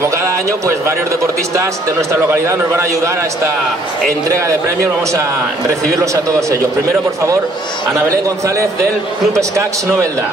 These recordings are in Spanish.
Como cada año, pues varios deportistas de nuestra localidad nos van a ayudar a esta entrega de premios. Vamos a recibirlos a todos ellos. Primero, por favor, Ana Belén González del Club Skax Novelda.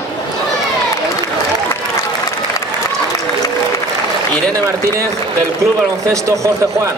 Irene Martínez del Club Baloncesto Jorge Juan.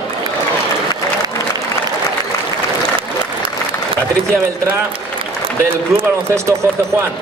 Patricia Beltrá del Club Baloncesto Jorge Juan.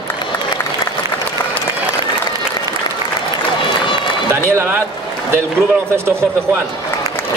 Daniel Abad del Club Baloncesto Jorge Juan,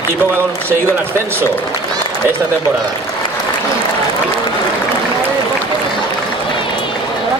equipo que ha conseguido el ascenso esta temporada.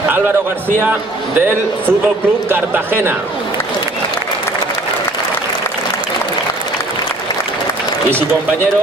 Álvaro García del Fútbol Club Cartagena. Y su compañero,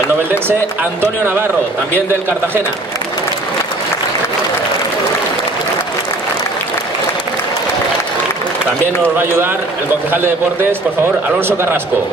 el noveldense Antonio Navarro, también del Cartagena. También nos va a ayudar el concejal de deportes, por favor, Alonso Carrasco.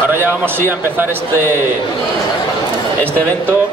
Ahora ya vamos a empezar este, este evento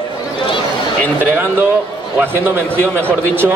entregando o haciendo mención, mejor dicho,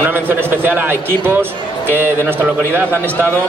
una mención especial a equipos que de nuestra localidad han estado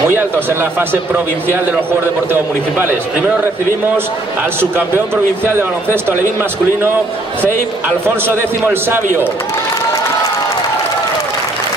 muy altos en la fase provincial de los Juegos Deportivos Municipales. Primero recibimos al subcampeón provincial de baloncesto alevín masculino, Feib Alfonso X el Sabio.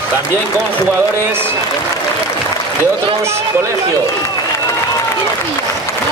También con jugadores de otros colegios.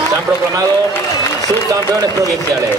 Se han proclamado subcampeones provinciales.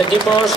Equipos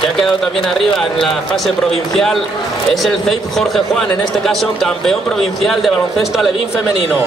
que ha quedado también arriba en la fase provincial es el CEIP Jorge Juan, en este caso campeón provincial de baloncesto alevín femenino.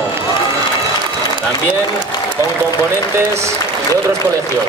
También con componentes de otros colegios.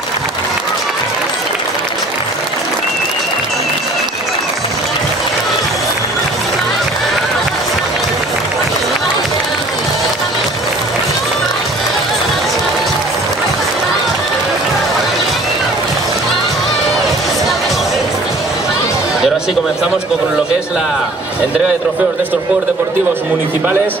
Y ahora sí comenzamos con lo que es la entrega de trofeos de estos Juegos Deportivos Municipales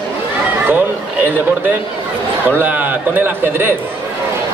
con el deporte, con, la, con el ajedrez.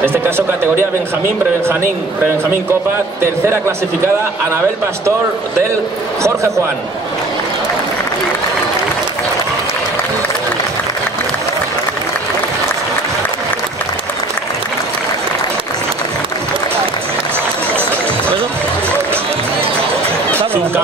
En este caso categoría Benjamín, Prebenjamín, Prebenjamín Copa, tercera clasificada Anabel Pastor del Jorge Juan.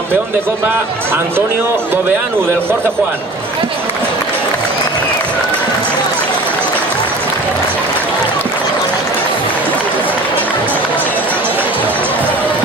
Subcampeón de Copa Antonio Gobeanu del Jorge Juan.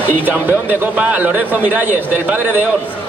Y campeón de Copa Lorenzo Miralles del Padre de On.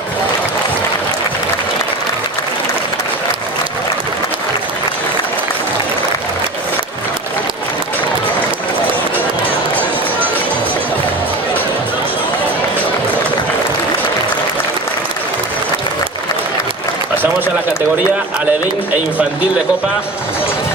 Categoría Alevín e Infantil de Copa.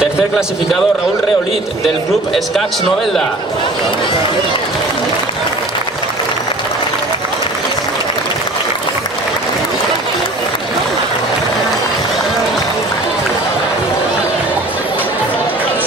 Tercer clasificado Raúl Reolit del club Skax Novelda.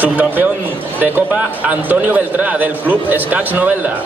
Subcampeón de Copa Antonio Beltrá del club Skax Novelda.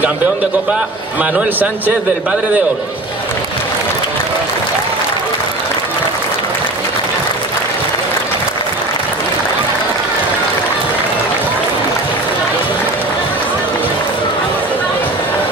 Campeón de Copa Manuel Sánchez del Padre de Oro.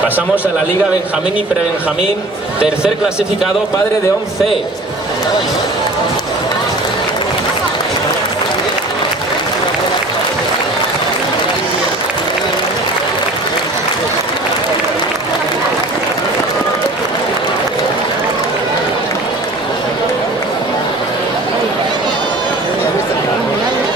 Pasamos a la Liga Benjamín y Prebenjamín, tercer clasificado, Padre de 11.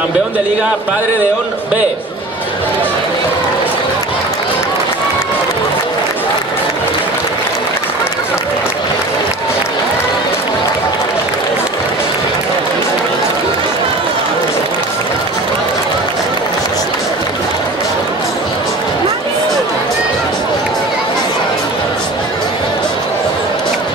Subcampeón de Liga Padre de On B.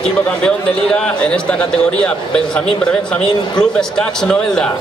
equipo campeón de liga en esta categoría Benjamín Prebenjamín Club Scax Novelda.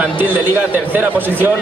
Infantil de Liga, tercera posición,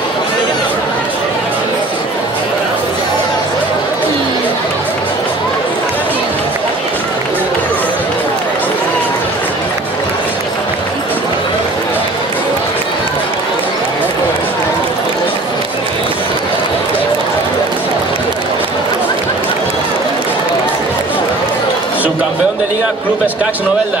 Club Scax Novelda.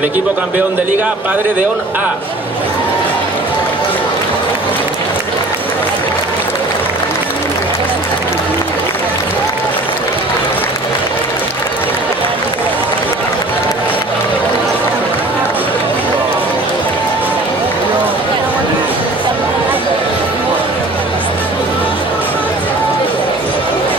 El equipo campeón de Liga, Padre de On A.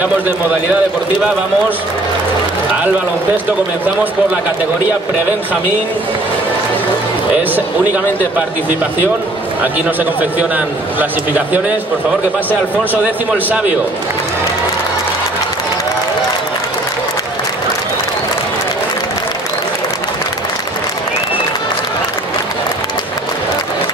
De modalidad deportiva, vamos al baloncesto. Comenzamos por la categoría Prebenjamín. Es únicamente participación. Aquí no se confeccionan clasificaciones. Por favor, que pase Alfonso X el Sabio.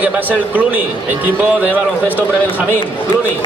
Que pase el Cluny, equipo de baloncesto Prebenjamín. Cluny.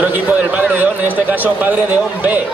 Otro equipo del Padre de On, en este caso Padre de On B.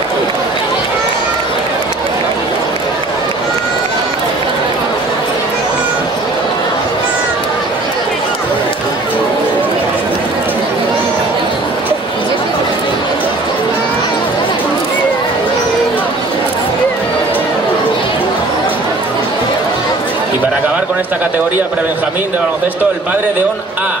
Y para acabar con esta categoría pre-Benjamín de baloncesto, el Padre de On A.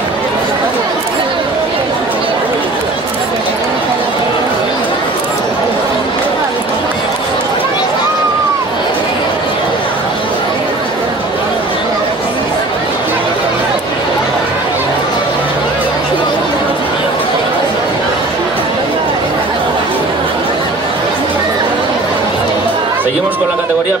Seguimos con la categoría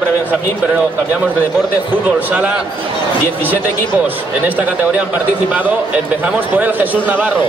pero cambiamos de deporte. Fútbol sala. 17 equipos en esta categoría han participado. Empezamos por el Jesús Navarro.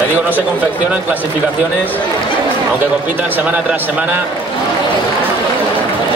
Le digo, no se confeccionan clasificaciones, aunque compitan semana tras semana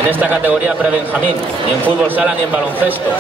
en esta categoría pre-Benjamín, ni en fútbol sala ni en baloncesto.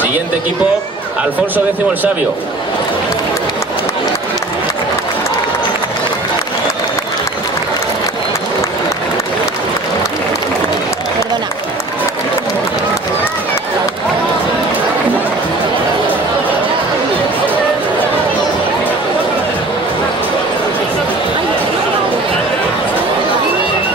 Siguiente equipo, Alfonso X el Sabio.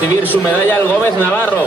Recibir su medalla el Gómez Navarro.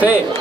可以。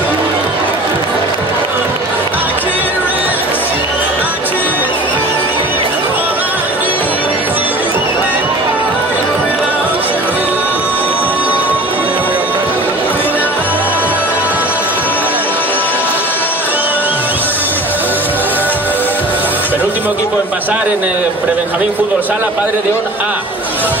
en el Prebenjamín Fútbol Sala, Padre de On A.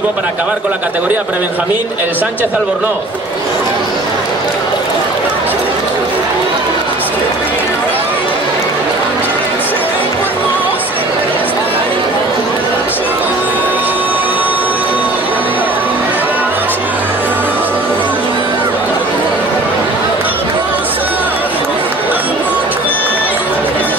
para acabar con la categoría prebenjamín, el Sánchez Albornoz.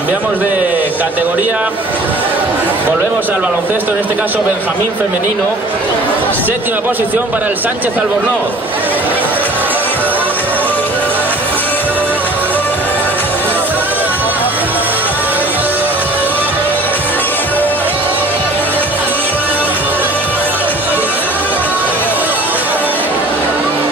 Cambiamos de categoría. Volvemos al baloncesto, en este caso Benjamín Femenino. Séptima posición para el Sánchez Albornoz.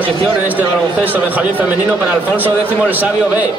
Posición en este baloncesto Benjamín femenino para Alfonso X el Sabio B.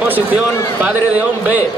posición, Padre de On B.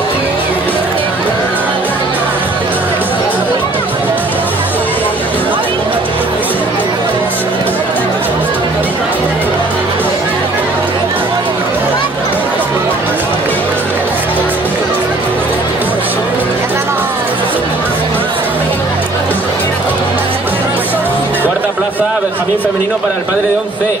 femenino para el Padre de 11.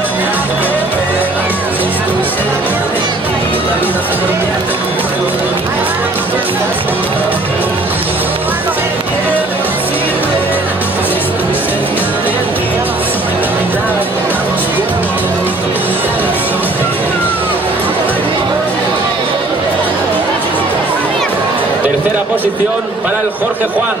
Jorge Juan.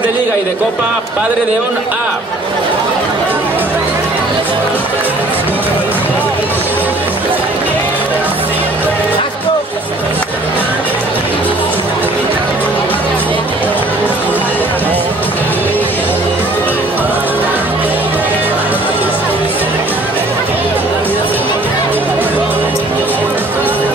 De Liga y de Copa, Padre de A.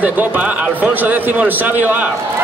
de Copa, Alfonso X el Sabio A.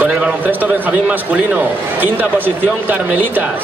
con el baloncesto Benjamín masculino. Quinta posición, Carmelitas.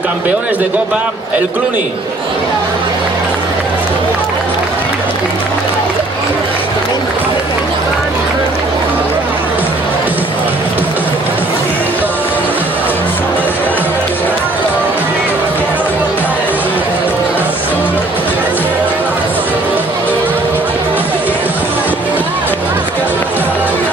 Subcampeones de copa, el Cluny.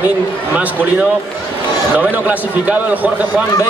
Benjamín masculino. Noveno clasificado el Jorge Juan B.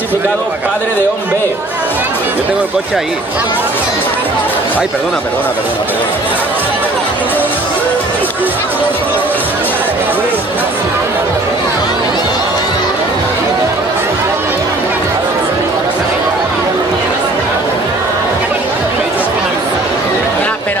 clasificado Padre de B. Yo tengo el coche ahí. Ay, perdona, perdona, perdona, perdona. Ah, pero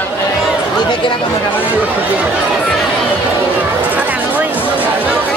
dice que era discutir.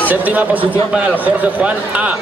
Séptima posición para el Jorge Juan A.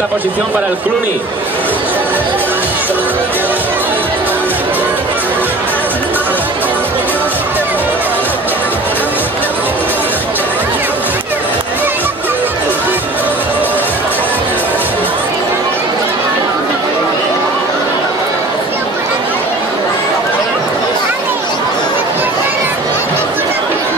Sexta posición para el Cluny.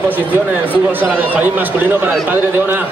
Posición en el fútbol sala Benjamín masculino para el padre de Ona.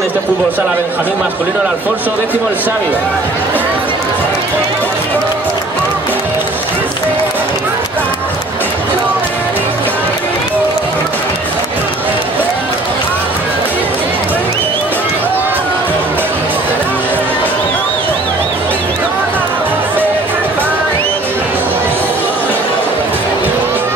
En este fútbol sala Benjamín masculino el Alfonso, décimo el Sabio.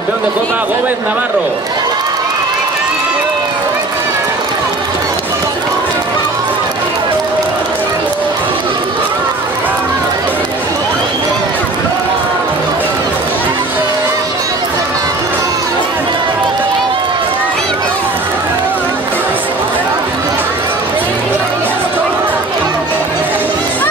Campeón de Copa, Gómez Navarro.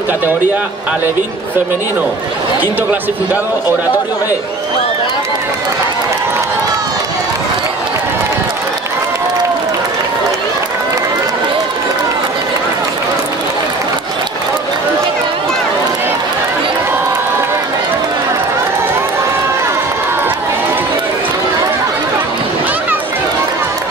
En categoría Alevín femenino. Quinto clasificado, Oratorio B.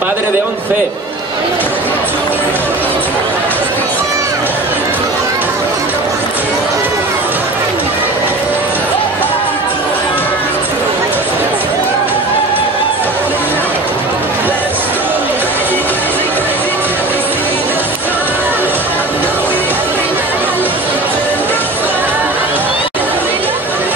padre de 11.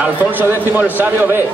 Alfonso X el Sabio B.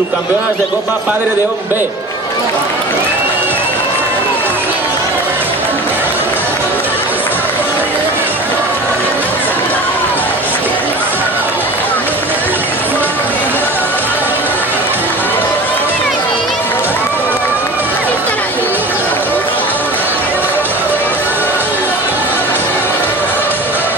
subcampeonas de copa Padre de B.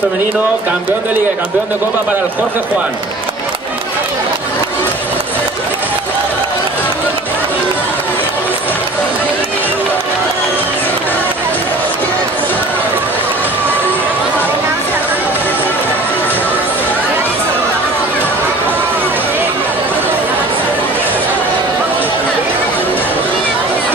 femenino, campeón de liga y campeón de copa para el Jorge Juan.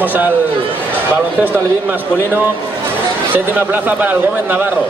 Pasamos al baloncesto alevín masculino, séptima plaza para el Gómez Navarro.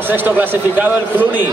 Sexto clasificado, el Cluny.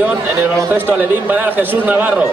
En el baloncesto alevín para el Jesús Navarro.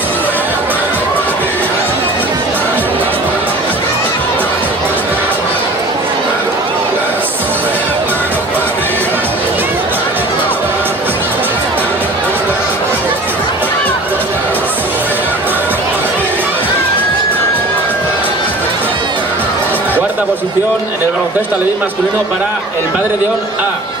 Posición en el baloncesto alevín masculino para el Padre de A.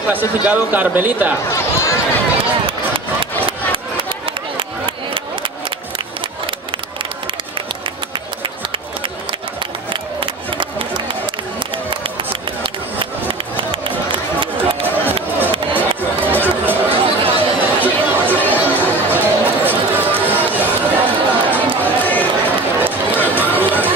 clasificado, Carmelita.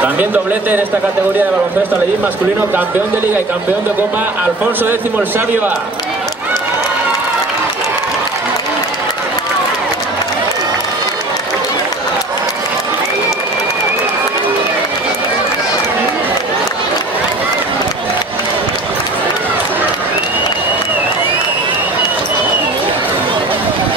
También doblete en esta categoría de baloncesto alevín masculino, campeón de liga y campeón de copa, Alfonso X el Sabio A.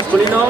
masculino,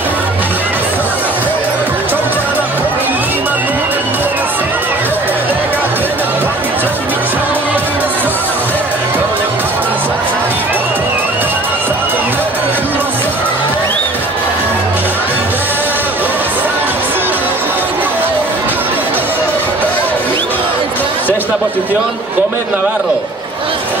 Navarro.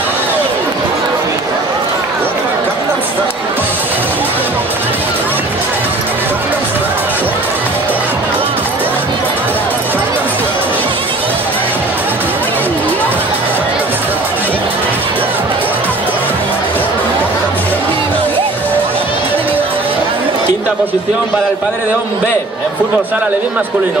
Posición para el padre de On B en fútbol sala Levín masculino.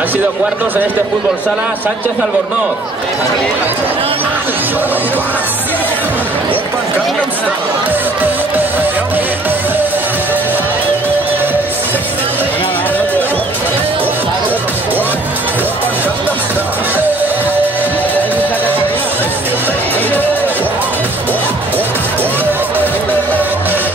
Han sido cuartos en este fútbol sala Sánchez Albornoz.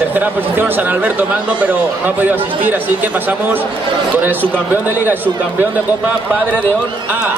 Tercera posición San Alberto Magno, pero no ha podido asistir, así que pasamos con el subcampeón de liga y subcampeón de copa, Padre de On A.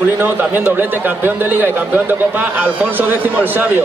masculino, también doblete, campeón de liga y campeón de copa, Alfonso X el Sabio.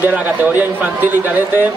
Cambiar la categoría infantil y cadete.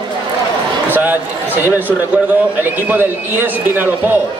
O sea, se lleve en su recuerdo el equipo del IES Vinalopó.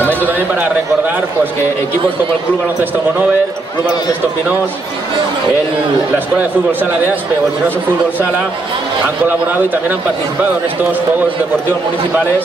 Momento también para recordar pues que equipos como el Club Baloncesto Monover, el Club Baloncesto Pinós, el- la Escuela de Fútbol Sala de Aspe o el Pinoso Fútbol Sala han colaborado y también han participado en estos Juegos Deportivos Municipales,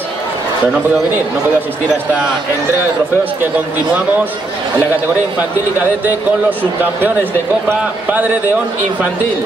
pero no podido venir, no podido asistir a esta entrega de trofeos que continuamos en la categoría infantil y cadete con los subcampeones de Copa Padre de On Infantil.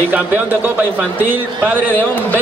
Y campeón de Copa Infantil, Padre de On B.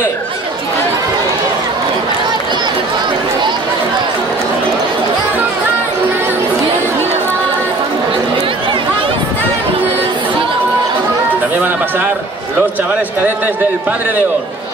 También van a pasar los chavales cadetes del Padre de On.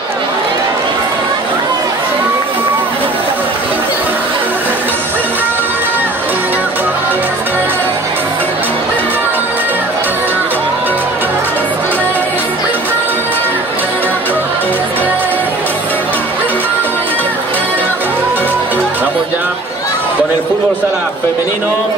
Con el fútbol sala femenino.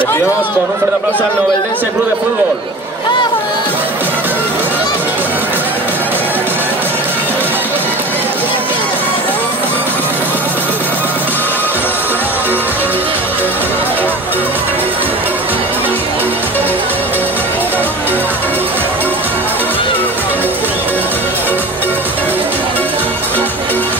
Recibimos con un fuerte aplauso al Noveldense Club de Fútbol.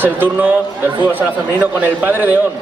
Es el turno del fútbol sala femenino con el Padre de On.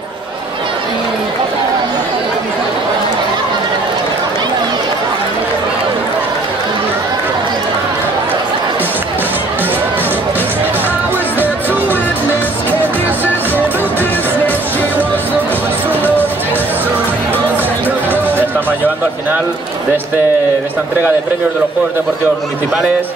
Estamos llevando al final de, este, de esta entrega de premios de los Juegos Deportivos Municipales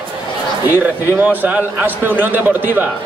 y recibimos al Aspe Unión Deportiva.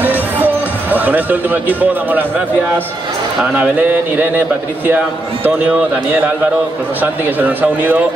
Doing it for? Con este último equipo damos las gracias a Ana Belén, Irene, Patricia, Antonio, Daniel, Álvaro, incluso Santi que se nos ha unido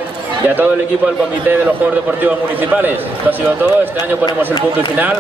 y a todo el equipo del Comité de los Juegos Deportivos Municipales. Esto ha sido todo, este año ponemos el punto y final,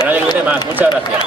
el año que viene más. Muchas gracias.